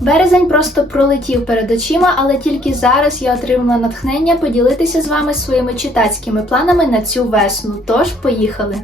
Березень просто пролетів перед очима, але тільки зараз я отримала натхнення поділитися з вами своїми читацькими планами на цю весну. Тож поїхали!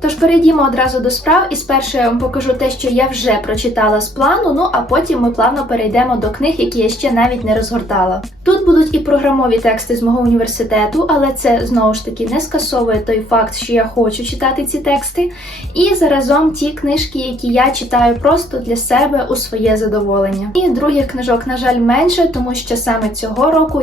Тож перейдімо одразу до справ, і спершу я вам покажу те, що я вже прочитала з плану. Ну а потім ми плавно перейдемо до книг, які я ще навіть не розгортала. Тут будуть і програмові тексти з мого університету, але це знову ж таки не скасовує той факт, що я хочу читати ці тексти. І заразом ті книжки, які я читаю просто для себе у своє задоволення. І других книжок, на жаль, менше, тому що саме цього року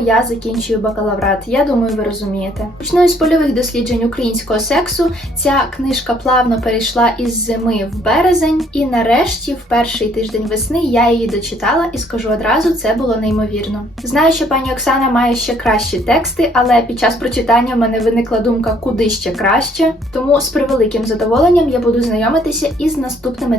я закінчую бакалаврат. Я думаю, ви розумієте. Почну із польових досліджень українського сексу. Ця книжка плавно перейшла із зими в березень, і нарешті, в перший тиждень весни, я її дочитала і скажу одразу, це було неймовірно. Знаю, що пані Оксана має ще кращі тексти, але під час прочитання в мене виникла думка, куди ще краще. Тому з превеликим задоволенням я буду знайомитися із наступними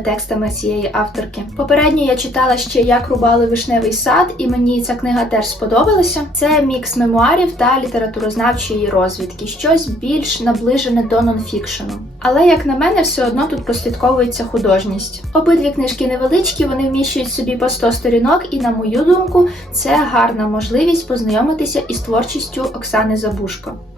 текстами цієї авторки. Попередньо я читала ще як рубали вишневий сад, і мені ця книга теж сподобалася. Це мікс мемуарів та літературознавчої розвідки, щось більш наближене до нонфікшену. Але як на мене, все одно тут прослідковується художність. Обидві книжки невеличкі, вони вміщують собі по 100 сторінок, і на мою думку, це гарна можливість познайомитися із творчістю Оксани Забушко.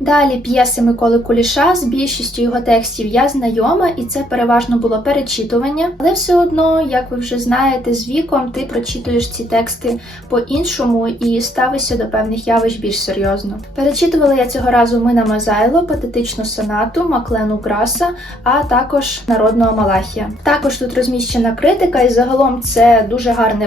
Далі п'єси Миколи Куліша з більшістю його текстів я знайома, і це переважно було перечитування. Але все одно, як ви вже знаєте, з віком ти прочитуєш ці тексти по-іншому і ставишся до певних явищ більш серйозно. Перечитувала я цього разу Мина Мазайло, патетичну сонату, Маклену Граса, а також народного Малахія. Також тут розміщена критика, і загалом це дуже гарне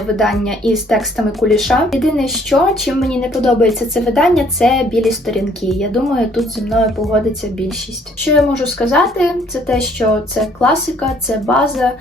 видання із текстами Куліша. Єдине, що чим мені не подобається це видання, це білі сторінки. Я думаю, тут зі мною погодиться більшість. Що я можу сказати, це те, що це класика, це база.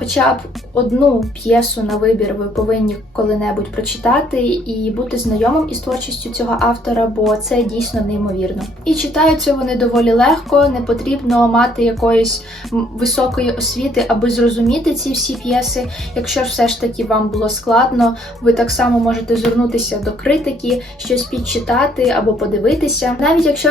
Хоча б одну п'єсу на вибір ви повинні коли-небудь прочитати і бути знайомим із творчістю цього автора, бо це дійсно неймовірно. І читаються вони доволі легко, не потрібно мати якоїсь високої освіти, аби зрозуміти ці всі п'єси. Якщо все ж таки вам було складно, ви так само можете звернутися до критики, щось підчитати або подивитися. Навіть якщо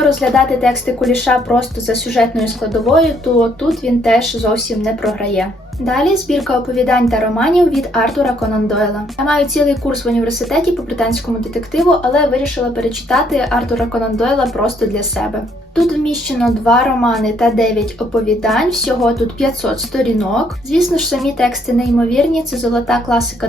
розглядати тексти куліша просто за сюжетною складовою, то тут він теж зовсім не програє. Далі збірка оповідань та романів від Артура Конан Дойла. Я маю цілий курс в університеті по британському детективу, але вирішила перечитати Артура Конан Дойла просто для себе. Тут вміщено два романи та 9 оповідань, всього тут 500 сторінок. Звісно ж, самі тексти неймовірні, це золота класика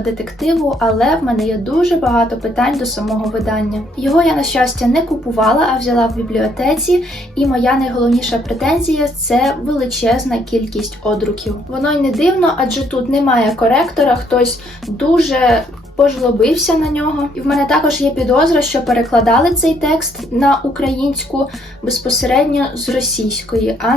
детективу, але в мене є дуже багато питань до самого видання. Його я, на щастя, не купувала, а взяла в бібліотеці, і моя найголовніша претензія це величезна кількість одруків. Воно й не дивно, адже тут немає коректора, хтось дуже пожлобився на нього. І в мене також є підозра, що перекладали цей текст на українську безпосередньо з російської, а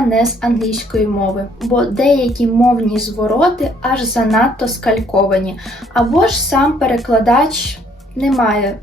не з англійської мови. Бо деякі мовні звороти аж занадто скальковані, або ж сам перекладач не має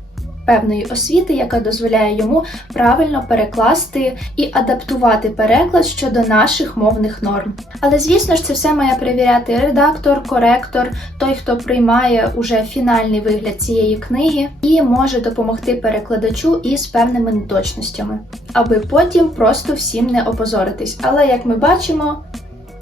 певної освіти, яка дозволяє йому правильно перекласти і адаптувати переклад щодо наших мовних норм. Але звісно ж, це все має перевіряти редактор, коректор, той, хто приймає уже фінальний вигляд цієї книги, і може допомогти перекладачу із певними неточностями, аби потім просто всім не опозоритись. Але як ми бачимо,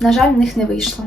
на жаль, в них не вийшло.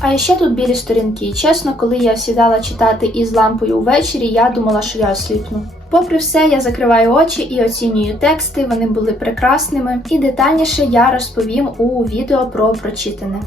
А ще тут білі сторінки. Чесно, коли я сідала читати із лампою ввечері, я думала, що я осліпну. Попри все, я закриваю очі і оцінюю тексти, вони були прекрасними. І детальніше я розповім у відео про прочитане,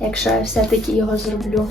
якщо я все-таки його зроблю.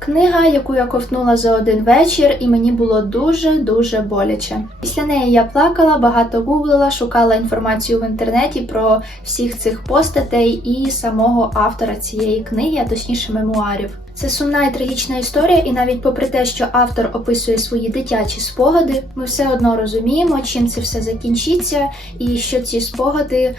Книга, яку я ковтнула за один вечір, і мені було дуже-дуже боляче. Після неї я плакала, багато гуглила, шукала інформацію в інтернеті про всіх цих постатей і самого автора цієї книги, а точніше мемуарів. Це сумна і трагічна історія, і навіть попри те, що автор описує свої дитячі спогади, ми все одно розуміємо, чим це все закінчиться, і що ці спогади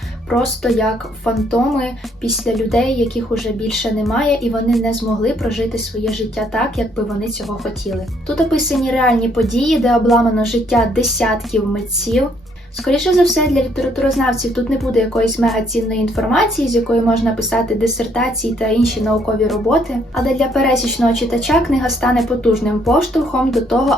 просто як фантоми після людей, яких уже більше немає, і вони не змогли прожити своє життя так, як би вони цього хотіли. Тут описані реальні події, де обламано життя десятків митців. Скоріше за все, для літературознавців тут не буде якоїсь мегацінної інформації, з якої можна писати дисертації та інші наукові роботи. Але для пересічного читача книга стане потужним поштовхом до того,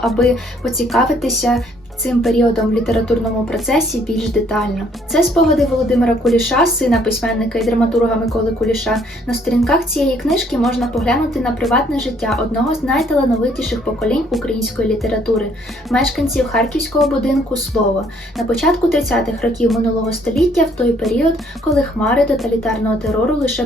аби поцікавитися цим періодом в літературному процесі більш детально. Це спогади Володимира Куліша, сина письменника і драматурга Миколи Куліша. На сторінках цієї книжки можна поглянути на приватне життя одного з найталановитіших поколінь української літератури, мешканців харківського будинку Слово на початку 30-х років минулого століття, в той період, коли хмари тоталітарного терору лише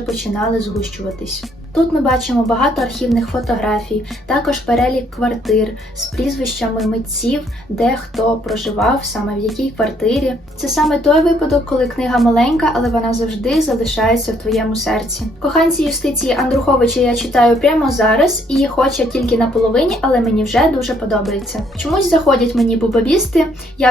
починали згущуватись. Тут ми бачимо багато архівних фотографій, також перелік квартир з прізвищами митців, де хто проживав, саме в якій квартирі. Це саме той випадок, коли книга маленька, але вона завжди залишається в твоєму серці. Коханці юстиції Андруховича я читаю прямо зараз, і хоч тільки на половині, але мені вже дуже подобається. Чомусь заходять мені бубабісти. Я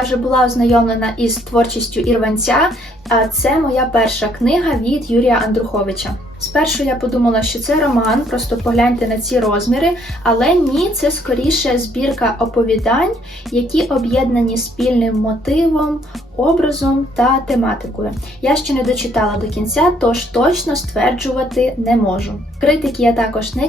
вже була ознайомлена із творчістю ірванця, а це моя перша книга від Юрія Андруховича. Спершу я подумала, що це роман, просто погляньте на ці розміри, але ні, це скоріше збірка оповідань, які об'єднані спільним мотивом, образом та тематикою. Я ще не дочитала до кінця, тож точно стверджувати не можу. Критики я також не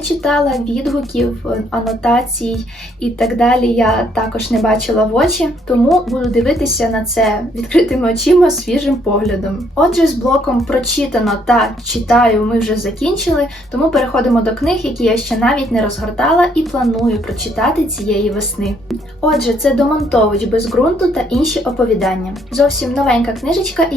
читала, відгуків, анотацій і так далі. Я також не бачила в очі, тому буду дивитися на це відкритими очима, свіжим поглядом. Отже, з блоком прочитано та читаю ми вже закінчили, тому переходимо до книг, які я ще навіть не розгортала і планую прочитати цієї весни. Отже, це Домонтович без ґрунту та інші оповідання. Зовсім новенька книжечка, і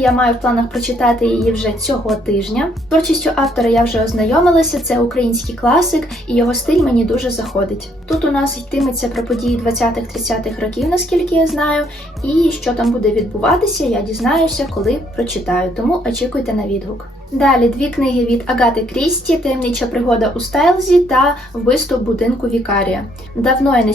я маю в планах прочитати її вже цього тижня. Творчістю автора я вже ознайомилася. Це український класик, і його стиль мені дуже заходить. Тут у нас йтиметься про події 20-30-х років, наскільки я знаю, і що там буде відбуватися, я дізнаюся, коли прочитаю. Тому очікуйте на відгук. Далі дві книги від Агати Крісті, Таємнича пригода у Стайлзі та Вбивство будинку Вікарія. Давно я не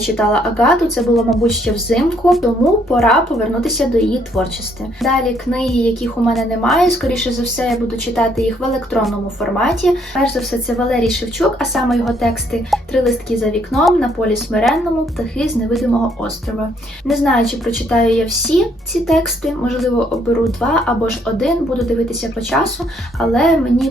читала Агату, це було, мабуть, ще взимку, тому пора повернутися до її творчості. Далі книги, яких у мене немає, скоріше за все, я буду читати їх в електронному форматі. Перш за все, це Валерій Шевчук, а саме його тексти Три листки за вікном, на полі смиренному, птахи з невидимого острова. Не знаю, чи прочитаю я всі ці тексти, можливо, оберу два або ж один, буду дивитися по часу. Але мені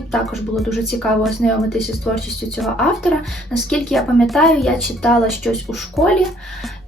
також було дуже цікаво ознайомитися з творчістю цього автора. Наскільки я пам'ятаю, я читала щось у школі,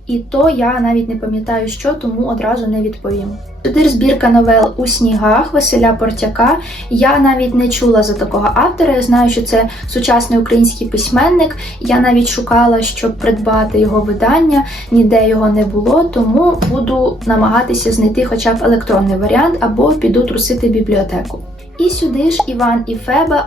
і то я навіть не пам'ятаю, що, тому одразу не відповім. Туди збірка новел у снігах Василя Портяка. Я навіть не чула за такого автора. Я знаю, що це сучасний український письменник. Я навіть шукала, щоб придбати його видання, ніде його не було, тому буду намагатися знайти хоча б електронний варіант або піду трусити бібліотеку. І сюди ж Іван і Феба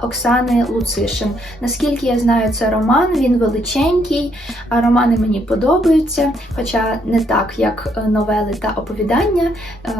Оксани Луцишин. Наскільки я знаю, це роман, він величенький, а романи мені подобаються, хоча не так, як новели та оповідання,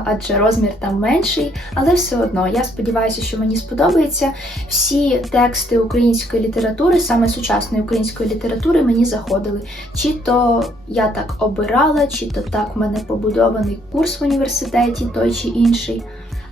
адже розмір там менший. Але все одно я сподіваюся, що мені сподобається. Всі тексти української літератури, саме сучасної української літератури, мені заходили. Чи то я так обирала, чи то так в мене побудований курс в університеті, той чи інший.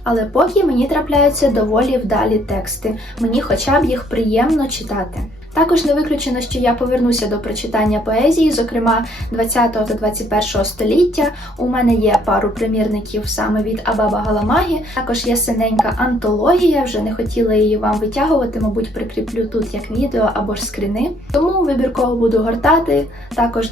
Але поки мені трапляються доволі вдалі тексти, мені хоча б їх приємно читати. Також не виключено, що я повернуся до прочитання поезії, зокрема 20 та 21 століття. У мене є пару примірників саме від Абаба Галамагі. Також є синенька антологія, вже не хотіла її вам витягувати, мабуть, прикріплю тут як відео або ж скріни. Тому вибірково буду гортати, також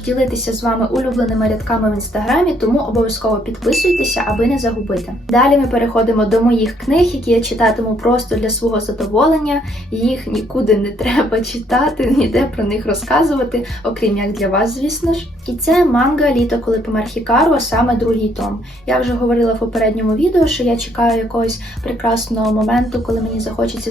ділитися з вами улюбленими рядками в інстаграмі, тому обов'язково підписуйтеся, аби не загубити. Далі ми переходимо до моїх книг, які я читатиму просто для свого задоволення. Їх нікуди не треба читати читати, ніде про них розказувати, окрім як для вас, звісно ж. І це манга Літо, коли помер Хікару, а саме другий том. Я вже говорила в попередньому відео, що я чекаю якогось прекрасного моменту, коли мені захочеться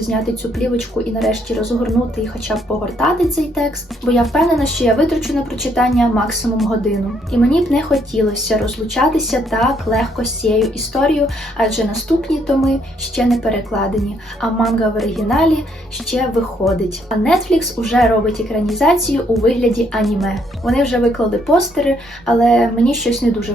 зняти цю плівочку і нарешті розгорнути і хоча б погортати цей текст. Бо я впевнена, що я витрачу на прочитання максимум годину. І мені б не хотілося розлучатися так легко з цією історією, адже наступні томи ще не перекладені, а манга в оригіналі ще виходить. А Netflix уже робить екранізацію у вигляді аніме. Вони вже виклали постери, але мені щось не дуже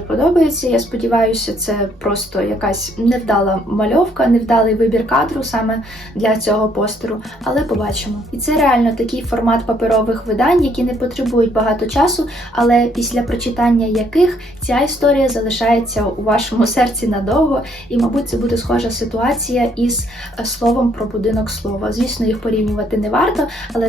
подобається. Я сподіваюся, це просто якась невдала мальовка, невдалий вибір кадру саме для цього постеру. Але побачимо. І це реально такий формат паперових видань, які не потребують багато часу, але після прочитання яких ця історія залишається у вашому серці надовго, і, мабуть, це буде схожа ситуація із словом про будинок слова. Звісно, їх порівнювати не варто, але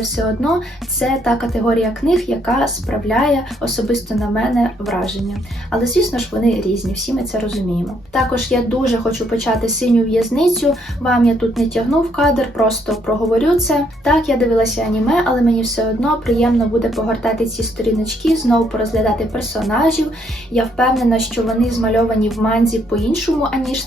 все все одно це та категорія книг, яка справляє особисто на мене враження. Але звісно ж вони різні, всі ми це розуміємо. Також я дуже хочу почати синю в'язницю. Вам я тут не тягну в кадр, просто проговорю це. Так, я дивилася аніме, але мені все одно приємно буде погортати ці сторіночки, знову порозглядати персонажів. Я впевнена, що вони змальовані в манзі по-іншому, аніж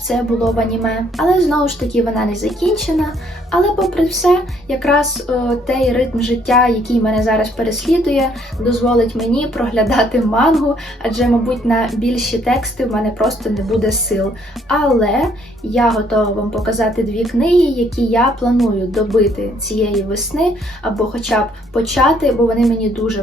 це було в аніме. Але знову ж таки вона не закінчена. Але попри все, якраз о, той ритм життя, який мене зараз переслідує, дозволить мені проглядати мангу, адже, мабуть, на більші тексти в мене просто не буде сил. Але я готова вам показати дві книги, які я планую добити цієї весни, або хоча б почати, бо вони мені дуже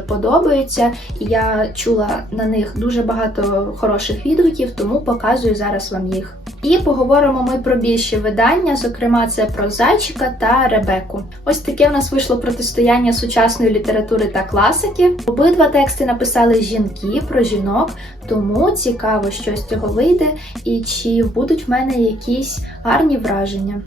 подобаються, і я чула на них дуже багато хороших відгуків, тому показую зараз вам їх. І поговоримо ми про більші видання, зокрема, це про зайчика та Ребеку. Ось таке в нас вийшло протистояння сучасної літератури та класики. Обидва тексти написали жінки про жінок, тому цікаво, що з цього вийде, і чи будуть в мене якісь гарні враження.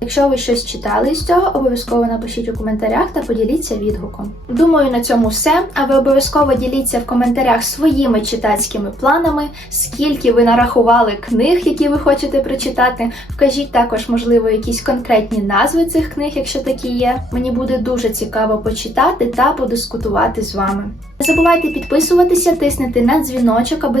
Якщо ви щось читали з цього, обов'язково напишіть у коментарях та поділіться відгуком. Думаю, на цьому все. А ви обов'язково діліться в коментарях своїми читацькими планами, скільки ви нарахували книг, які ви хочете прочитати. Вкажіть також, можливо, якісь конкретні назви цих книг, якщо такі є. Мені буде дуже цікаво почитати та подискутувати з вами. Не забувайте підписуватися, тиснути на дзвіночок, аби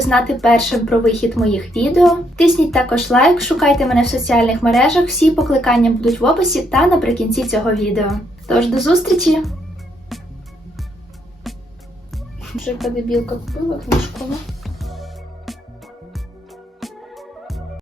знати першим про вихід моїх відео. Тисніть також лайк, шукайте мене в соціальних мережах. Всі покликання будуть в описі та наприкінці цього відео. Тож до зустрічі! Вже дебілка купила книжку.